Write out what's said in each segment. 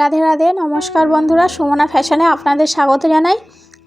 রাধে রাধে, নমস্কার বন্ধুরা, সুমনা ফ্যাশনে আপনাদের স্বাগত জানাই।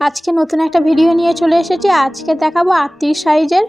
আজকে নতুন একটা ভিডিও নিয়ে চলে এসেছি। আজকে দেখাবো আটত্রিশ সাইজের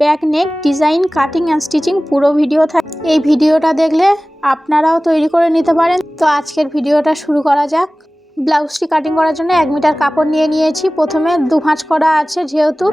back neck design, cutting and stitching পুরো ভিডিও থাকে এই ভিডিওটা দেখলে আপনারাও তৈরি করে নিতে পারেন। তো আজকের ভিডিওটা শুরু করা যাক। ব্লাউজটি কাটিং করার জন্য এক মিটার কাপড় নিয়ে নিয়েছি। প্রথমে দু ভাঁজ করা আছে, যেহেতু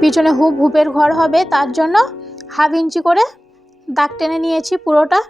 পিছনে হুপ হুপের ঘর হবে, তার জন্য হাফ ইঞ্চি করে দাগ টেনে নিয়েছি পুরোটা।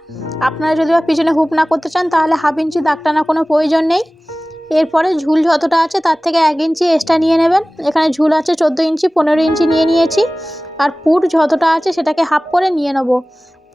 আপনারা যদি বা পিছনে হুপ না করতে চান, তাহলে হাফ ইঞ্চি দাগ টানার কোনো প্রয়োজন নেই। এরপরে ঝুল যতটা আছে, তার থেকে এক ইঞ্চি এক্সট্রা নিয়ে নেবেন। এখানে ঝুল আছে চোদ্দ ইঞ্চি, পনেরো ইঞ্চি নিয়ে নিয়েছি। আর পুট যতটা আছে, সেটাকে হাফ করে নিয়ে নেব।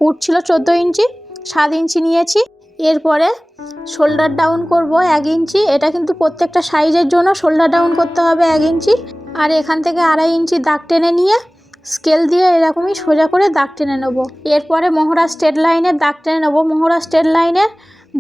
পুট ছিল চোদ্দ ইঞ্চি, সাত ইঞ্চি নিয়েছি। এরপরে শোল্ডার ডাউন করব এক ইঞ্চি। এটা কিন্তু প্রত্যেকটা সাইজের জন্য শোল্ডার ডাউন করতে হবে এক ইঞ্চি। আর এখান থেকে আড়াই ইঞ্চি দাগ টেনে নিয়ে স্কেল দিয়ে এরকমই সোজা করে দাগ টেনে নেব। এরপরে মোহরা স্ট্রেট লাইনের দাগ টেনে নেব। মোহরা স্ট্রেট লাইনের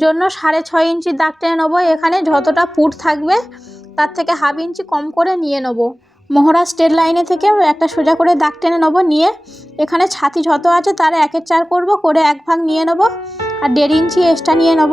জন্য সাড়ে ছয় ইঞ্চি দাগ টেনে নেব। এখানে যতটা পুট থাকবে, তার থেকে হাফ ইঞ্চি কম করে নিয়ে নেব। মোহরা স্ট্রেট লাইনে থেকে একটা সোজা করে দাগ টেনে নেব নিয়ে। এখানে ছাতি যত আছে, তার একের চার করব, করে এক ভাগ নিয়ে নেব। আর দেড় ইঞ্চি এক্সট্রা নিয়ে নেব।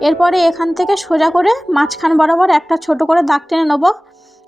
এরপরে এখান থেকে সোজা করে মাঝখান বরাবর একটা ছোট করে দাগ টেনে নেব।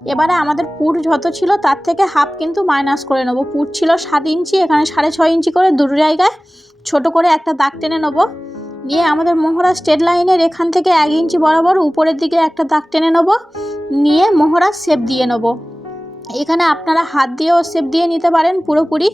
এবারে আমাদের পুর যত ছিল তার থেকে হাফ কিন্তু মাইনাস করে নেব। পুর ছিল সাত ইঞ্চি, এখানে সাড়ে ছয় ইঞ্চি করে দুটো জায়গায় ছোট করে একটা দাগ টেনে নেব। নিয়ে আমাদের মোহরা স্ট্রেট লাইনের এখান থেকে এক ইঞ্চি বরাবর উপরের দিকে একটা দাগ টেনে নেব। নিয়ে মোহরা শেপ দিয়ে নেব। এখানে আপনারা হাত দিয়েও শেপ দিয়ে নিতে পারেন পুরোপুরি।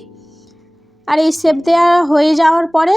আর এই শেপ দেওয়া হয়ে যাওয়ার পরে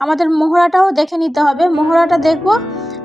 আমাদের মোহরাটাও দেখে নিতে হবে। মোহরাটা দেখব।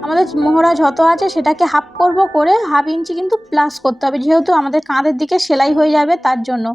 আমাদের মোহরা যত আছে সেটাকে হাফ করব করে হাফ ইঞ্চি কিন্তু প্লাস করতে হবে। যেহেতু আমাদের কাঁধের দিকে সেলাই হয়ে যাবে তার জন্য।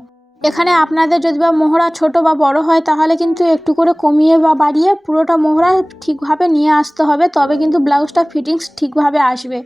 এখানে আপনাদের যদি বা মোহরা ছোট বা বড় হয় তাহলে কিন্তু একটু করে কমিয়ে বা বাড়িয়ে পুরোটা মোহরা ঠিকভাবে নিয়ে আসতে হবে। তবে কিন্তু ব্লাউজটা ফিটিংস ঠিকভাবে আসবে।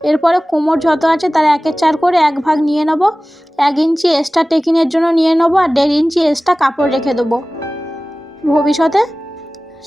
এরপরে কোমর যত আছে তার একের চার করে এক ভাগ নিয়ে নেব। এক ইঞ্চি এক্সট্রা টেকিংয়ের জন্য নিয়ে নেব আর দেড় ইঞ্চি এক্সট্রা কাপড় রেখে দেবো। ভবিষ্যতে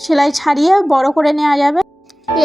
সেলাই ছাড়িয়ে বড় করে নেওয়া যাবে।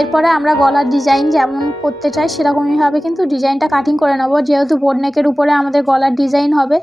এরপরে আমরা গলার ডিজাইন যেমন করতে চাই সেরকমইভাবে কিন্তু ডিজাইনটা কাটিং করে নেব। যেহেতু বোর্ডনেকের উপরে আমাদের গলার ডিজাইন হবে,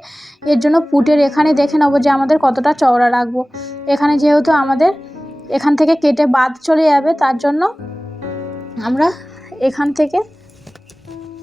এর জন্য পুটের এখানে দেখে নেব যে আমাদের কতটা চওড়া রাখব। এখানে যেহেতু আমাদের এখান থেকে কেটে বাদ চলে যাবে, তার জন্য আমরা এখান থেকে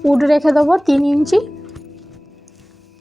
পুট রেখে দেবো তিন ইঞ্চি।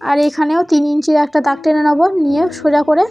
আর এখানেও তিন ইঞ্চির একটা দাগ টেনে নেব, নিয়ে সোজা করে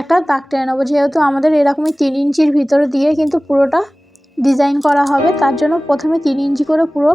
একটা দাগ টেনে নেব, যেহেতু আমাদের এরকমই তিন ইঞ্চির ভিতর দিয়ে কিন্তু পুরোটা ডিজাইন করা হবে, তার জন্য প্রথমে তিন ইঞ্চি করে পুরো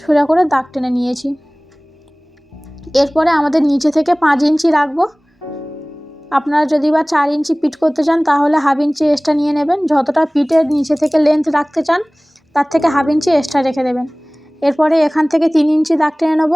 সোজা করে দাগ টেনে নিয়েছি। এরপরে আমাদের নিচে থেকে পাঁচ ইঞ্চি রাখব। আপনারা যদি বা চার ইঞ্চি পিট করতে চান, তাহলে হাফ ইঞ্চি এক্সট্রা নিয়ে নেবেন। যতটা পিটের নিচে থেকে লেন্থ রাখতে চান, তার থেকে হাফ ইঞ্চি এক্সট্রা রেখে দেবেন। এরপরে এখান থেকে তিন ইঞ্চি দাগ টেনে নেব,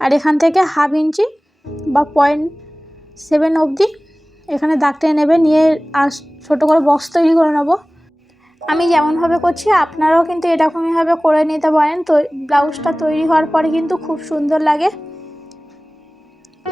আর এখান থেকে হাফ ইঞ্চি বা পয়েন্ট সেভেন অবধি এখানে দাগ টেনে নেবে নিয়ে আর ছোটো করে বক্স তৈরি করে নেব। আমি যেমনভাবে করছি, আপনারাও কিন্তু এরকমইভাবে করে নিতে পারেন। তো ব্লাউজটা তৈরি হওয়ার পরে কিন্তু খুব সুন্দর লাগে।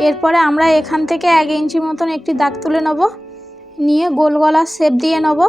এরপরে আমরা এখান থেকে এক ইঞ্চি মতন একটি দাগ তুলে নেব, নিয়ে গোল গলা শেপ দিয়ে নেব।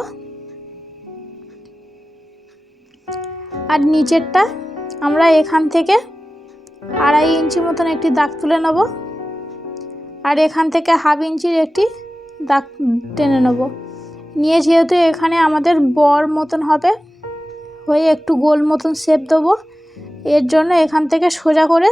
আর নিচেরটা আমরা এখান থেকে আড়াই ইঞ্চি মতন একটি দাগ তুলে নেব। আর এখান থেকে হাফ ইঞ্চির একটি দাগ টেনে নেব। নিয়ে যেহেতু এখানে আমাদের বর মতন হবে, হয়ে একটু গোল মতন শেপ দেবো, এর জন্য এখান থেকে সোজা করে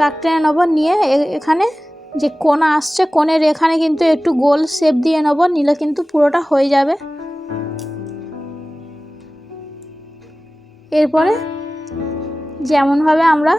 দাগ টেনে নেব। নিয়ে এখানে যে কোনা আসছে, কোণের এখানে কিন্তু একটু গোল শেপ দিয়ে নেব, নিলে কিন্তু পুরোটা হয়ে যাবে। এরপরে যেমনভাবে আমরা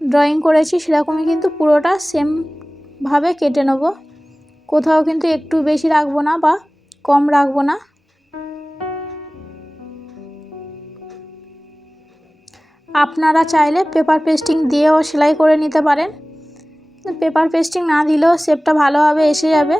ড্রয়িং করেছি, সেরকমই কিন্তু পুরোটা সেমভাবে কেটে নেব। কোথাও কিন্তু একটু বেশি রাখব না বা কম রাখব না। আপনারা চাইলে পেপার পেস্টিং দিয়েও সেলাই করে নিতে পারেন। পেপার পেস্টিং না দিলেও শেপটা ভালোভাবে এসে যাবে।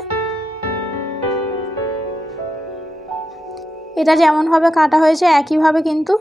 এটা যেমনভাবে কাটা হয়েছে, একইভাবে কিন্তু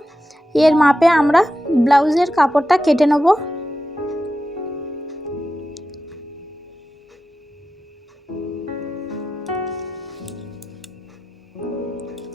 এর মাপে আমরা ব্লাউজের কাপড়টা কেটে নেব।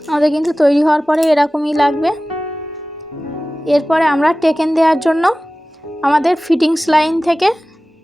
আমাদের কিন্তু তৈরি হওয়ার পরে এরকমই লাগবে। এরপরে আমরা টেকেন দেওয়ার জন্য আমাদের ফিটিংস লাইন থেকে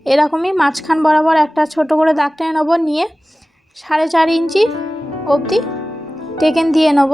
এরকমই মাঝখান বরাবর একটা ছোট করে দাগ টেনে নেব, নিয়ে সাড়ে চার ইঞ্চি অবধি টেকেন দিয়ে নেব।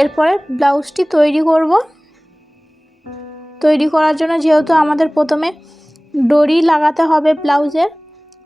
এরপরে ব্লাউজটি তৈরি করব। তৈরি করার জন্য যেহেতু আমাদের প্রথমে ডরি লাগাতে হবে ব্লাউজের,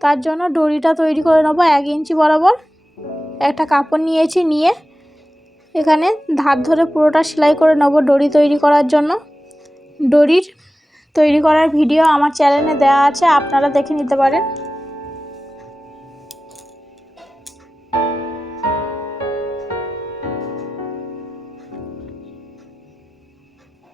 তার জন্য ডরিটা তৈরি করে নেব এক ইঞ্চি বরাবর। একটা কাপড় নিয়েছি, নিয়ে এখানে ধার ধরে পুরোটা সেলাই করে নেব ডরি তৈরি করার জন্য। ডরির তৈরি করার ভিডিও আমার চ্যানেলে দেওয়া আছে, আপনারা দেখে নিতে পারেন।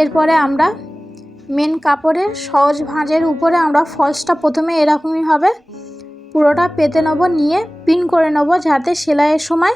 এরপরে আমরা মেন কাপড়ের সহজ ভাঁজের উপরে আমরা ফলসটা প্রথমে এরকমই হবে। পুরোটা পেতে নেব, নিয়ে পিন করে নেব যাতে সেলাইয়ের সময়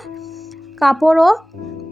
কাপড় ও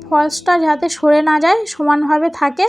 ফলসটা যাতে সরে না যায়, সমানভাবে থাকে।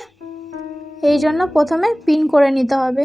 এই জন্য প্রথমে পিন করে নিতে হবে।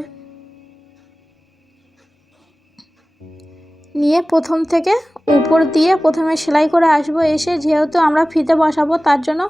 নিয়ে প্রথম থেকে উপর দিয়ে প্রথমে সেলাই করে আসব। এসে যেহেতু আমরা ফিতে বসাবো, তার জন্য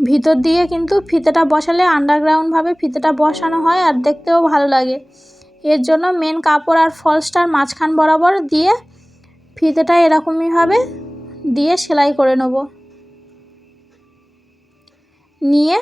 ভিতর দিয়ে কিন্তু ফিতেটা বসালে আন্ডারগ্রাউন্ডভাবে ফিতেটা বসানো হয় আর দেখতেও ভালো লাগে। এর জন্য মেন কাপড় আর ফলসটার মাঝখান বরাবর দিয়ে ফিতেটা এরকমইভাবে দিয়ে সেলাই করে নেব। নিয়ে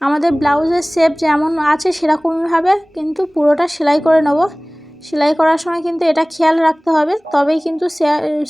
আমাদের ব্লাউজের শেপ যেমন আছে সেরকমইভাবে কিন্তু পুরোটা সেলাই করে নেব। সেলাই করার সময় কিন্তু এটা খেয়াল রাখতে হবে, তবেই কিন্তু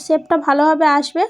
শেপটা ভালোভাবে আসবে।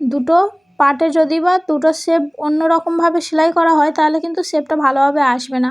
দুটো পাটে যদি বা দুটো শেপ অন্য রকমভাবে সেলাই করা হয়, তাহলে কিন্তু শেপটা ভালোভাবে আসবে না।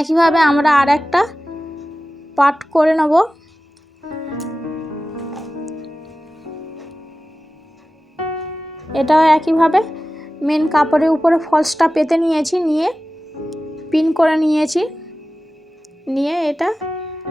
একইভাবে আমরা আর একটা পাট করে নেব। এটাও একইভাবে মেন কাপড়ের উপরে ফলসটা পেতে নিয়েছি, নিয়ে পিন করে নিয়েছি। নিয়ে এটা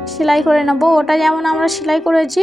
সেলাই করে নেব। ওটা যেমন আমরা সেলাই করেছি,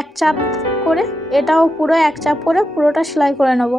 এক চাপ করে, এটাও পুরো এক চাপ করে পুরোটা সেলাই করে নেব।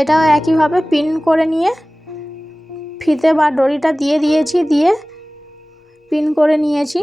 এটাও একইভাবে পিন করে নিয়ে ফিতে বা ডরিটা দিয়ে দিয়েছি, দিয়ে পিন করে নিয়েছি।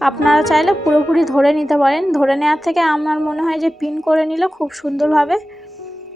আপনারা চাইলে পুরোপুরি ধরে নিতে পারেন। ধরে নেওয়ার থেকে আমার মনে হয় যে পিন করে নিলে খুব সুন্দরভাবে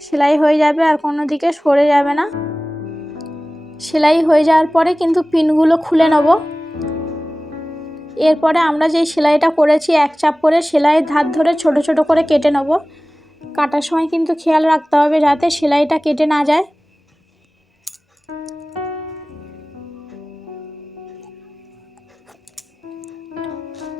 সেলাই হয়ে যাবে আর কোনো দিকে সরে যাবে না। সেলাই হয়ে যাওয়ার পরে কিন্তু পিনগুলো খুলে নেব। এরপরে আমরা যে সেলাইটা করেছি, এক চাপ করে সেলাইয়ের ধার ধরে ছোট ছোট করে কেটে নেব। কাটার সময় কিন্তু খেয়াল রাখতে হবে যাতে সেলাইটা কেটে না যায়।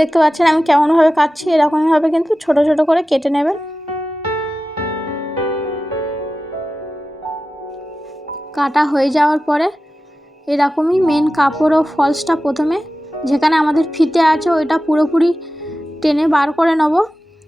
দেখতে পাচ্ছেন আমি কেমনভাবে কাটছি এরকমইভাবে কিন্তু ছোট ছোট করে কেটে নেবেন কাটা হয়ে যাওয়ার পরে এরকমই মেন কাপড় ও ফলসটা প্রথমে, যেখানে আমাদের ফিতে আছে ওইটা পুরোপুরি টেনে বার করে নেব।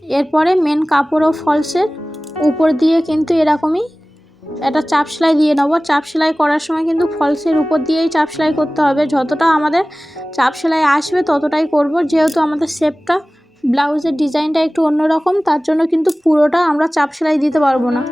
এরপরে মেন কাপড় ও ফলসের উপর দিয়ে কিন্তু এরকমই একটা চাপ সেলাই দিয়ে নেব। চাপ সেলাই করার সময় কিন্তু ফলসের উপর দিয়েই চাপ সেলাই করতে হবে। যতটা আমাদের চাপ সেলাই আসবে ততটাই করব। যেহেতু আমাদের শেপটা, ব্লাউজের ডিজাইনটা একটু অন্যরকম, তার জন্য কিন্তু পুরোটা আমরা চাপ সেলাই দিতে পারব না।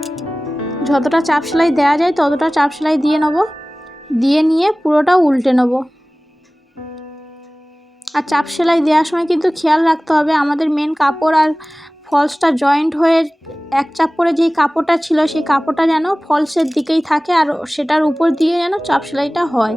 যতটা চাপ সেলাই দেওয়া যায় ততটা চাপ সেলাই দিয়ে নেব। দিয়ে নিয়ে পুরোটা উল্টে নেব। আর চাপ সেলাই দেওয়ার সময় কিন্তু খেয়াল রাখতে হবে। আমাদের মেন কাপড় আর ফলসটা জয়েন্ট হয়ে এক চাপ করে যেই কাপড়টা ছিল, সেই কাপড়টা যেন ফলসের দিকেই থাকে আর সেটার উপর দিয়ে যেন চাপ সেলাইটা হয়।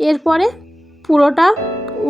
এরপরে পুরোটা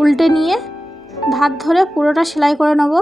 উল্টে নিয়ে, ধার ধরে পুরোটা সেলাই করে নেব।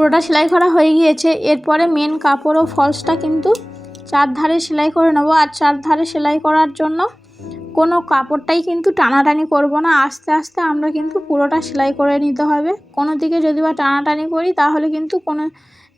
পুরোটা সেলাই করা হয়ে গিয়েছে। এরপরে মেন কাপড় ও ফলসটা কিন্তু চার ধারে সেলাই করে নেব। আর চার ধারে সেলাই করার জন্য কোনো কাপড়টাই কিন্তু টানাটানি করব না। আস্তে আস্তে আমরা কিন্তু পুরোটা সেলাই করে নিতে হবে। কোনো দিকে যদি বা টানাটানি করি, তাহলে কিন্তু কোনো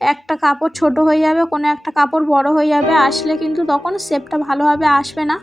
একটা কাপড় ছোট হয়ে যাবে, কোনো একটা কাপড় বড় হয়ে যাবে। আসলে কিন্তু তখন শেপটা ভালোভাবে আসবে না।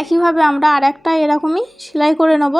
একইভাবে আমরা আর একটা এরকমই সেলাই করে নেব।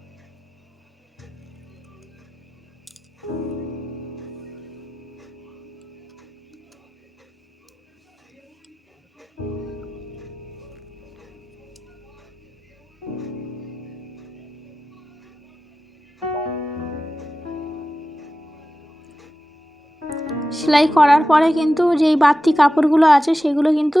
সেলাই করার পরে কিন্তু যেই বাড়তি কাপড়গুলো আছে সেগুলো কিন্তু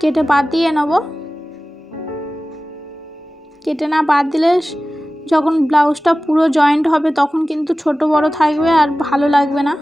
কেটে বাদ দিয়ে নেব। কেটে না বাদ দিলে যখন ব্লাউজটা পুরো জয়েন্ট হবে, তখন কিন্তু ছোট বড় থাকবে আর ভালো লাগবে না।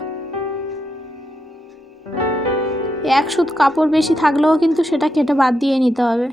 এক সুত কাপড় বেশি থাকলেও কিন্তু সেটা কেটে বাদ দিয়ে নিতে হবে।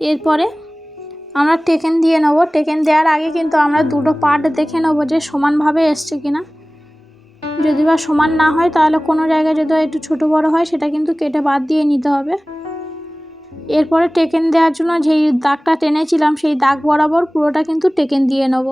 এরপরে আমরা টেকেন দিয়ে নেব। টেকেন দেওয়ার আগে কিন্তু আমরা দুটো পার্ট দেখে নেব যে সমানভাবে এসছে কিনা। যদি বা সমান না হয় তাহলে কোনো জায়গায় যদি একটু ছোট বড় হয় সেটা কিন্তু কেটে বাদ দিয়ে নিতে হবে। এরপরে টেকেন দেওয়ার জন্য যেই দাগটা টেনেছিলাম সেই দাগ বরাবর পুরোটা কিন্তু টেকেন দিয়ে নেব।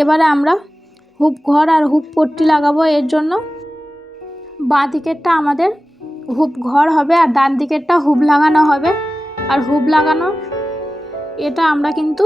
এবারে আমরা হুপ ঘর আর হুপ পট্টি লাগাবো এর জন্য। বাঁ দিকেরটা আমাদের হুপ ঘর হবে আর ডান দিকেরটা হুপ লাগানো হবে। আর হুপ লাগানো, এটা আমরা কিন্তু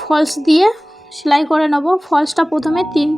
ফলস দিয়ে সেলাই করে নেব। ফলসটা প্রথমে তিন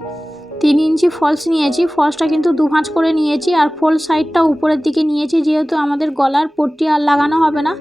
তিন ইঞ্চি ফলস নিয়েছি। ফলসটা কিন্তু দু ভাঁজ করে নিয়েছি আর ফল সাইডটা উপরের দিকে নিয়েছি যেহেতু আমাদের গলার পট্টি আর লাগানো হবে না।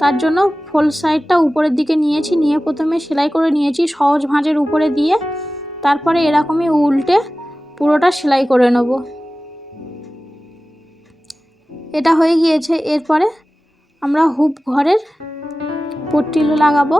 তার জন্য ফল সাইডটা উপরের দিকে নিয়েছি, নিয়ে প্রথমে সেলাই করে নিয়েছি সহজ ভাঁজের উপরে দিয়ে। তারপরে এরকমই উল্টে পুরোটা সেলাই করে নেব। এটা হয়ে গিয়েছে। এরপরে আমরা হুপ ঘরের পট্টি লাগাবো।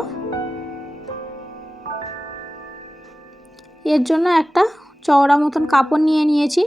এর জন্য একটা চওড়া মতন কাপড় নিয়ে নিয়েছি,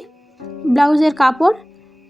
ব্লাউজের কাপড়।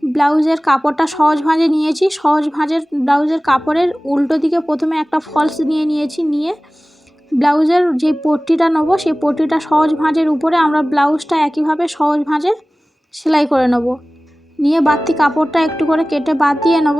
ব্লাউজের কাপড়টা সহজ ভাঁজে নিয়েছি। সহজ ভাঁজের ব্লাউজের কাপড়ের উল্টো দিকে প্রথমে একটা ফলস নিয়ে নিয়েছি, নিয়ে ব্লাউজের যে পট্টিটা নেব, সেই পট্টিটা সহজ ভাঁজের উপরে আমরা ব্লাউজটা একইভাবে সহজ ভাঁজে সেলাই করে নেব। নিয়ে বাড়তি কাপড়টা একটু করে কেটে বাদ দিয়ে নেব।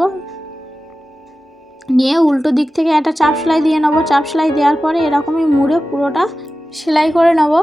নিয়ে উল্টো দিক থেকে একটা চাপ সেলাই দিয়ে নেব। চাপ সেলাই দেওয়ার পরে এরকমই মুড়ে পুরোটা সেলাই করে নেব।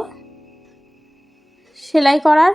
সেলাই করার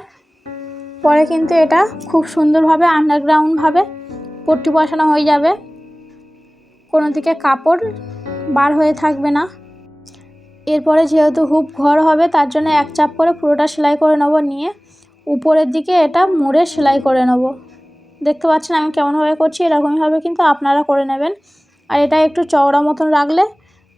পরে কিন্তু এটা খুব সুন্দরভাবে আন্ডারগ্রাউন্ডভাবে পট্টি বসানো হয়ে যাবে। কোনো দিকে কাপড় বার হয়ে থাকবে না। এরপরে যেহেতু হুপ ঘর হবে, তার জন্য এক চাপ করে পুরোটা সেলাই করে নেব নিয়ে। উপরের দিকে এটা মুড়ে সেলাই করে নেব। দেখতে পাচ্ছেন আমি কেমনভাবে করছি এরকমইভাবে কিন্তু আপনারা করে নেবেন। আর এটা একটু চওড়া মতন রাখলে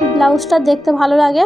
ব্লাউজটা দেখতে ভালো লাগে।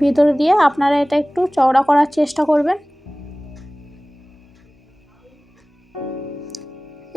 ভিতরে দিয়ে আপনারা এটা একটু চওড়া করার চেষ্টা করবেন।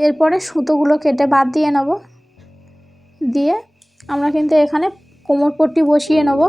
এরপরে সুতোগুলো কেটে বাদ দিয়ে নেব। দিয়ে আমরা কিন্তু এখানে কোমর পট্টি বসিয়ে নেব।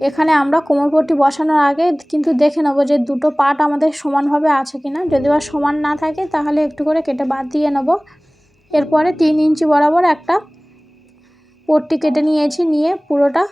এখানে আমরা কোমর পট্টি বসানোর আগে কিন্তু দেখে নেব যে দুটো পাট আমাদের সমানভাবে আছে কিনা। যদি বা সমান না থাকে, তাহলে একটু করে কেটে বাদ দিয়ে নেব। এরপরে তিন ইঞ্চি বরাবর একটা পট্টি কেটে নিয়েছি, নিয়ে পুরোটা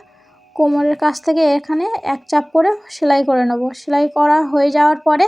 কোমরের কাছ থেকে এখানে এক চাপ করে সেলাই করে নেব। সেলাই করা হয়ে যাওয়ার পরে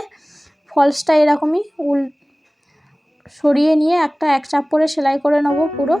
ফলসটা এরকমই উল সরিয়ে নিয়ে একটা এক চাপ করে সেলাই করে নেব পুরো।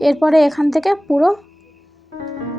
এরপরে এখান থেকে পুরো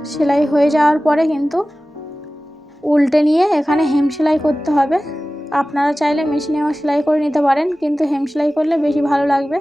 সেলাই হয়ে যাওয়ার পরে কিন্তু উল্টে নিয়ে এখানে হেম সেলাই করতে হবে। আপনারা চাইলে মেশিনেও সেলাই করে নিতে পারেন, কিন্তু হেম সেলাই করলে বেশি ভালো লাগবে।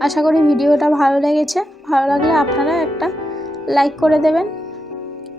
আশা করি ভিডিওটা ভালো লেগেছে। ভালো লাগলে আপনারা একটা লাইক করে দেবেন।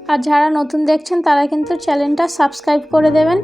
আর যারা নতুন দেখছেন, তারা কিন্তু চ্যানেলটা সাবস্ক্রাইব করে দেবেন।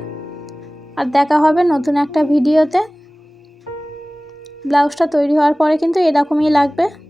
আর দেখা হবে নতুন একটা ভিডিওতে। ব্লাউজটা তৈরি হওয়ার পরে কিন্তু এরকমই লাগবে।